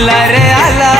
आला रे आला.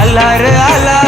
आला रे आला.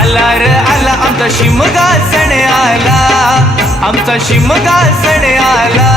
आला रे आला. आमचा शिमगा सण आला. आमचा शिमगा सण आला.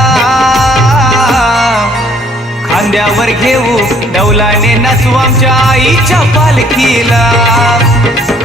खांद्यावर घेऊ डौलाने नसू आमच्या आईच्या पालखीला.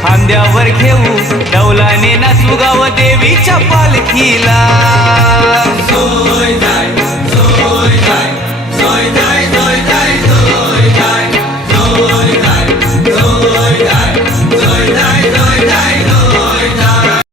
खांद्यावर घेऊ डौलाने नसू गाव देवीच्या पालखीला.